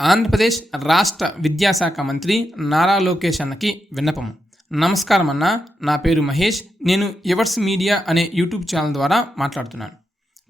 ఆంధ్రప్రదేశ్ రాష్ట్ర విద్యాశాఖ మంత్రి నారా లోకేష్ అన్నకి విన్నపం నమస్కారం అన్న నా పేరు మహేష్. నేను ఎవర్స్ మీడియా అనే యూట్యూబ్ ఛానల్ ద్వారా మాట్లాడుతున్నాను.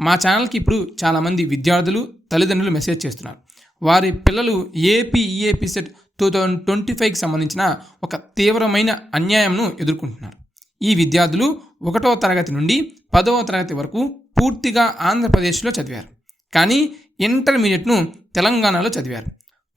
మా ఛానల్కి ఇప్పుడు చాలామంది విద్యార్థులు తల్లిదండ్రులు మెసేజ్ చేస్తున్నారు. వారి పిల్లలు AP EAPCET two thousand twenty ఫైవ్కి సంబంధించిన ఒక తీవ్రమైన అన్యాయంను ఎదుర్కొంటున్నారు. ఈ విద్యార్థులు ఒకటవ తరగతి నుండి పదవ తరగతి వరకు పూర్తిగా ఆంధ్రప్రదేశ్లో చదివారు. కానీ ఇంటర్మీడియట్ను తెలంగాణలో చదివారు.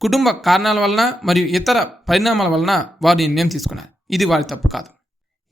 కుటుంబ కారణాల వలన మరియు ఇతర పరిణామాల వలన వారు నిర్ణయం తీసుకున్నారు. ఇది వారి తప్పు కాదు.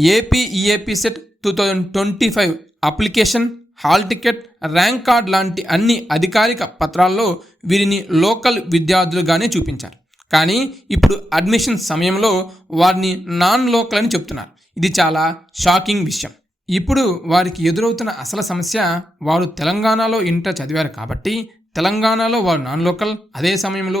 AP EAPCET two thousand twenty five application hall ticket rank card లాంటి అన్ని అధికారిక పత్రాల్లో వీరిని లోకల్ విద్యార్థులుగానే చూపించారు. కానీ ఇప్పుడు అడ్మిషన్ సమయంలో వారిని నాన్ లోకల్ అని చెప్తున్నారు. ఇది చాలా షాకింగ్ విషయం. ఇప్పుడు వారికి ఎదురవుతున్న అసలు సమస్య వారు తెలంగాణలో ఇంటర్ చదివారు కాబట్టి తెలంగాణలో వారు నాన్ లోకల్ అదే సమయంలో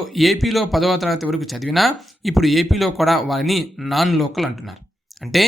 ఏపీలో పదవ తరగతి వరకు చదివినా ఇప్పుడు ఏపీలో కూడా వారిని నాన్ లోకల్ అంటున్నారు. అంటే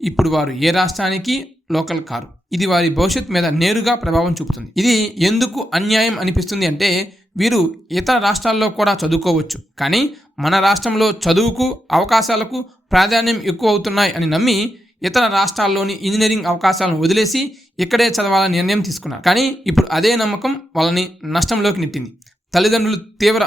ఇప్పుడు వారు ఏ రాష్ట్రానికి లోకల్ కారు? ఇది వారి భవిష్యత్ మీద నేరుగా ప్రభావం చూపుతుంది. ఇది ఎందుకు అన్యాయం అనిపిస్తుంది అంటే వీరు ఇతర రాష్ట్రాల్లో కూడా చదువుకోవచ్చు. కానీ మన రాష్ట్రంలో చదువుకు అవకాశాలకు ప్రాధాన్యం ఎక్కువ అవుతున్నాయి అని నమ్మి ఇతర రాష్ట్రాల్లోని ఇంజనీరింగ్ అవకాశాలను వదిలేసి ఇక్కడే చదవాలని నిర్ణయం తీసుకున్నారు. కానీ ఇప్పుడు అదే నమ్మకం వాళ్ళని నష్టంలోకి నెట్టింది. తల్లిదండ్రులు తీవ్ర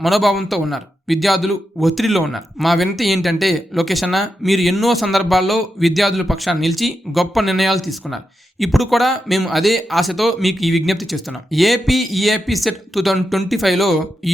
మనోభావంతో ఉన్నారు. విద్యార్థులు ఒత్తిడిలో ఉన్నారు. మా వినతి ఏంటంటే లోకేష్ అన్న మీరు ఎన్నో సందర్భాల్లో విద్యార్థుల పక్షాన్ని నిలిచి గొప్ప నిర్ణయాలు తీసుకున్నారు. ఇప్పుడు కూడా మేము అదే ఆశతో మీకు ఈ విజ్ఞప్తి చేస్తున్నాం. AP EAPCET two thousand twenty ఫైవ్లో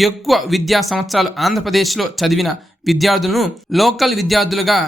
ఎక్కువ విద్యా సంవత్సరాలు ఆంధ్రప్రదేశ్లో చదివిన విద్యార్థులను లోకల్ విద్యార్థులుగా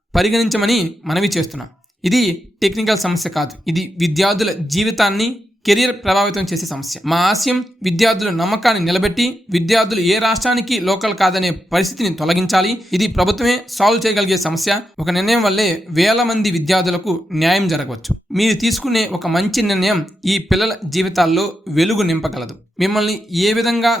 పరిగణించమని మనవి చేస్తున్నాం. ఇది టెక్నికల్ సమస్య కాదు. ఇది విద్యార్థుల జీవితాన్ని కెరియర్ ప్రభావితం చేసే సమస్య. మా ఆశయం విద్యార్థుల నమ్మకాన్ని నిలబెట్టి విద్యార్థులు ఏ రాష్ట్రానికి లోకల్ కాదనే పరిస్థితిని తొలగించాలి. ఇది ప్రభుత్వమే సాల్వ్ చేయగలిగే సమస్య. ఒక నిర్ణయం వల్లే వేల మంది విద్యార్థులకు న్యాయం జరగవచ్చు. మీరు తీసుకునే ఒక మంచి నిర్ణయం ఈ పిల్లల జీవితాల్లో వెలుగు నింపగలదు. మిమ్మల్ని ఏ విధంగా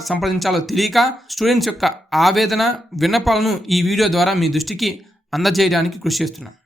సంప్రదించాలో తెలియక స్టూడెంట్స్ యొక్క ఆవేదన విన్నపాలను ఈ వీడియో ద్వారా మీ దృష్టికి అందజేయడానికి కృషి చేస్తున్నాను